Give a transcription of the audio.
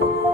you.